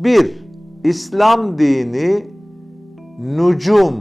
Bir, İslam dini nucum,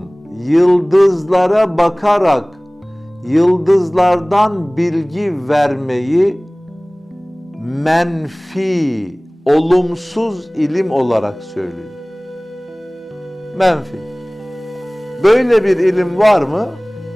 yıldızlara bakarak yıldızlardan bilgi vermeyi menfi, olumsuz ilim olarak söylüyor. Menfi. Böyle bir ilim var mı?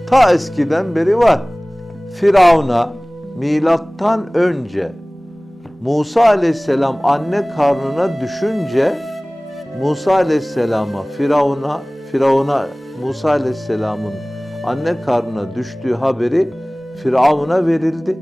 Ta eskiden beri var. Firavun'a milattan önce Musa aleyhisselam anne karnına düşünce Musa aleyhisselama Firavun'a Firavun'a Musa aleyhisselamın anne karnına düştüğü haberi Firavun'a verildi.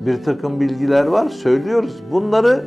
Bir takım bilgiler var söylüyoruz. Bunları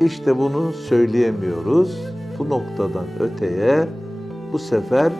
işte bunu söyleyemiyoruz. Bu noktadan öteye bu sefer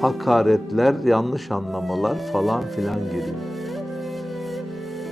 hakaretler, yanlış anlamalar falan filan geliyor.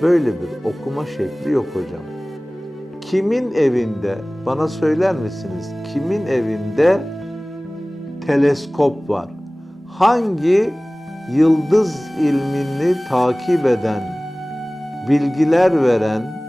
Böyle bir okuma şekli yok hocam. Kimin evinde, bana söyler misiniz? Kimin evinde teleskop var? Hangi yıldız ilmini takip eden, bilgiler veren,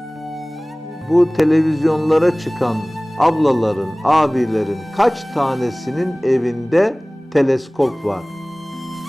bu televizyonlara çıkan ablaların, abilerin kaç tanesinin evinde teleskop var?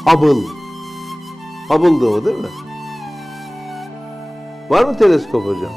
Hubble. Hubble'dı o değil mi? Var mı teleskop hocam?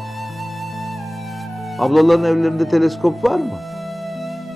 Ablaların evlerinde teleskop var mı?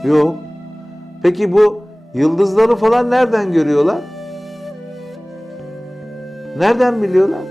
Yok. Peki bu yıldızları falan nereden görüyorlar? Nereden biliyorlar?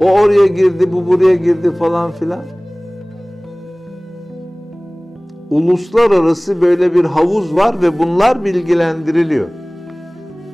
O oraya girdi, bu buraya girdi falan filan. Uluslararası böyle bir havuz var ve bunlar bilgilendiriliyor.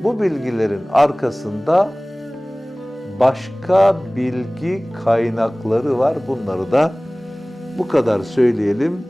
Bu bilgilerin arkasında başka bilgi kaynakları var. Bunları da bu kadar söyleyelim.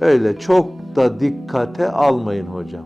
Öyle çok da dikkate almayın hocam.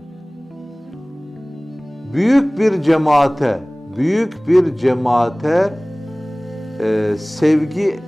Büyük bir cemaate, büyük bir cemaate e, sevgi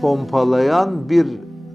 pompalayan bir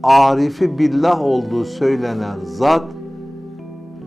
arifi billah olduğu söylenen zat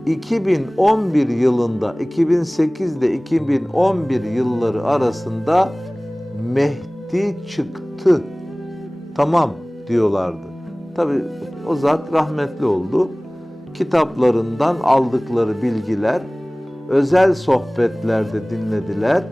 2011 yılında 2008 ile 2011 yılları arasında Mehdi çıktı. Tamam diyorlardı. Tabi o zat rahmetli oldu. Kitaplarından aldıkları bilgiler özel sohbetlerde dinlediler.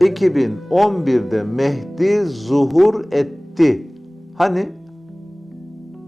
2011'de Mehdi zuhur etti. Hani?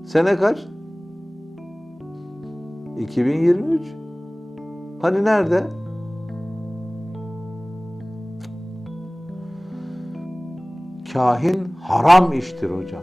Sene kaç? 2023. Hani nerede? Kahin haram iştir hocam.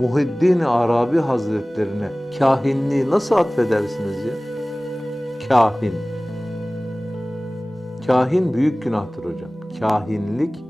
Muhiddin Arabi Hazretlerine kahinliği nasıl atfedersiniz ya? Kahin. Kahin büyük günahtır hocam. Kahinlik,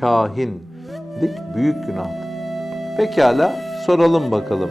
kahinlik büyük günahtır. Pekala soralım bakalım.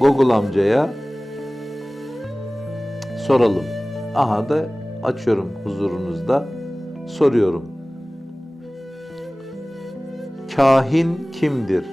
Google amcaya soralım. Aha da açıyorum huzurunuzda. Soruyorum. Kahin kimdir?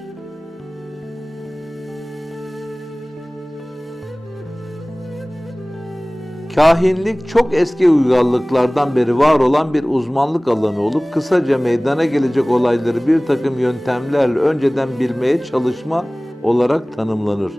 Kahinlik çok eski uygarlıklardan beri var olan bir uzmanlık alanı olup kısaca meydana gelecek olayları bir takım yöntemlerle önceden bilmeye çalışma olarak tanımlanır.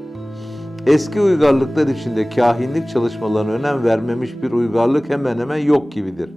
Eski uygarlıklar içinde kahinlik çalışmalarına önem vermemiş bir uygarlık hemen hemen yok gibidir.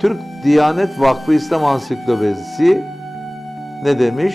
Türk Diyanet Vakfı İslam Ansiklopedisi ne demiş?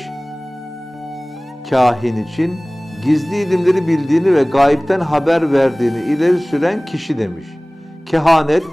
Kahin için gizli ilimleri bildiğini ve gayipten haber verdiğini ileri süren kişi demiş. Kehanet,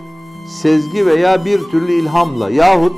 sezgi veya bir türlü ilhamla yahut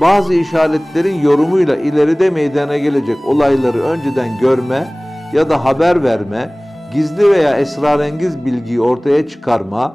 bazı işaretlerin yorumuyla ileride meydana gelecek olayları önceden görme ya da haber verme, gizli veya esrarengiz bilgiyi ortaya çıkarma,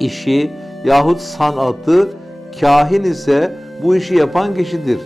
işi yahut sanatı, kahin ise bu işi yapan kişidir.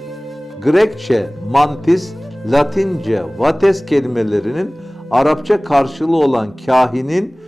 Grekçe mantis, Latince vates kelimelerinin Arapça karşılığı olan kahinin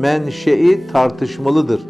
menşei tartışmalıdır.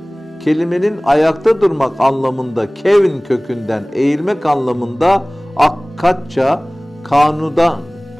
Kelimenin ayakta durmak anlamında kevin kökünden eğilmek anlamında akkatça, kanudan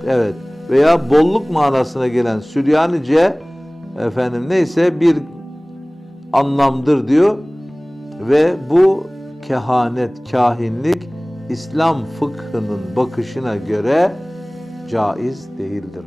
evet veya bolluk manasına gelen Süryanice efendim neyse bir anlamdır diyor ve bu kehanet, kahinlik İslam fıkhının bakışına göre caiz değildir.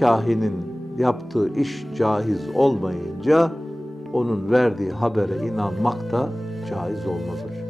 Kahinin yaptığı iş caiz olmayınca onun verdiği habere inanmak da caiz olmaz hocam.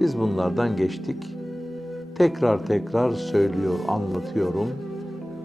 Biz bunlardan geçtik. Tekrar tekrar söylüyor, anlatıyorum.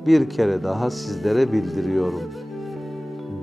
Bir kere daha sizlere bildiriyorum.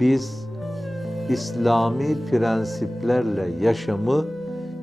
Biz İslami prensiplerle yaşamı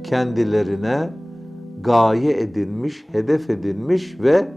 kendilerine gaye edinmiş, hedef edinmiş ve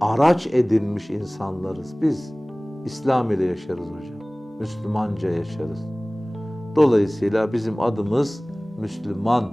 araç edinmiş insanlarız. Biz İslam ile yaşarız hocam. Müslümanca yaşarız. Dolayısıyla bizim adımız Müslüman.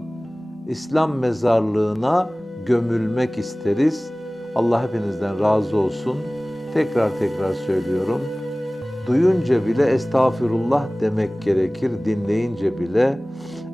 İslam mezarlığına gömülmek isteriz. Allah hepinizden razı olsun. Tekrar tekrar söylüyorum. Duyunca bile estağfirullah demek gerekir. Dinleyince bile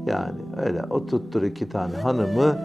yani öyle oturttur iki tane hanımı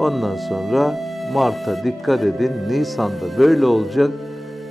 ondan sonra Mart'a dikkat edin. Nisan'da böyle olacak.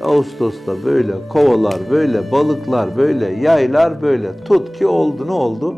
Ağustos'ta böyle kovalar, böyle balıklar, böyle yaylar böyle. Tut ki oldu ne oldu?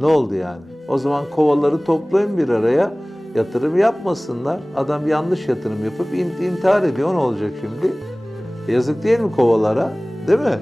Ne oldu yani? O zaman kovaları toplayın bir araya. Yatırım yapmasınlar. Adam yanlış yatırım yapıp in- intihar ediyor. Ne olacak şimdi? Yazık değil mi kovalara? Değil mi?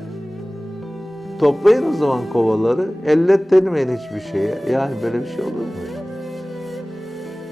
Toplayın o zaman kovaları. Ellettirmeyin hiçbir şeye. Yani böyle bir şey olur mu?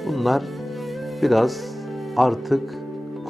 Bunlar biraz artık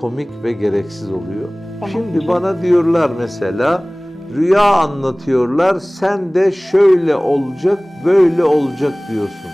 komik ve gereksiz oluyor. Şimdi bana diyorlar mesela rüya anlatıyorlar. Sen de şöyle olacak, böyle olacak diyorsun.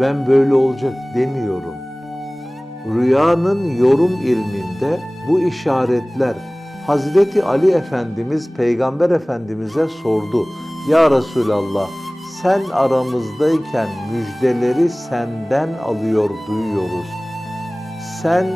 Ben böyle olacak demiyorum. Rüyanın yorum ilminde bu işaretler Hazreti Ali Efendimiz Peygamber Efendimiz'e sordu. Ya Resulallah sen aramızdayken müjdeleri senden alıyor duyuyoruz. Sen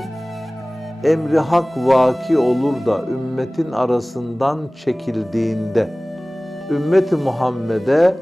emri hak vaki olur da ümmetin arasından çekildiğinde ümmeti Muhammed'e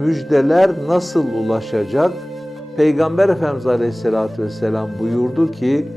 müjdeler nasıl ulaşacak? Peygamber Efendimiz Aleyhisselatü Vesselam buyurdu ki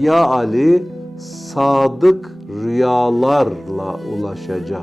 Ya Ali sadık rüyalarla ulaşacak.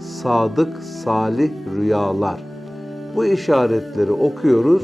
Sadık salih rüyalar. Bu işaretleri okuyoruz.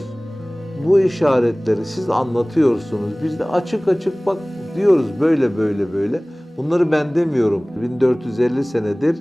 Bu işaretleri siz anlatıyorsunuz. Biz de açık açık bak diyoruz böyle böyle böyle. Bunları ben demiyorum. 1450 senedir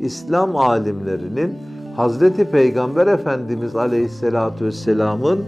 İslam alimlerinin Hazreti Peygamber Efendimiz Aleyhisselatü Vesselam'ın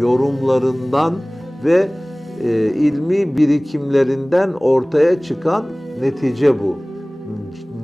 yorumlarından ve e, ilmi birikimlerinden ortaya çıkan netice bu.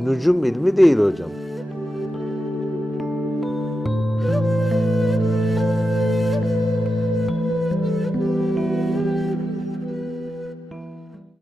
Nücum ilmi değil hocam.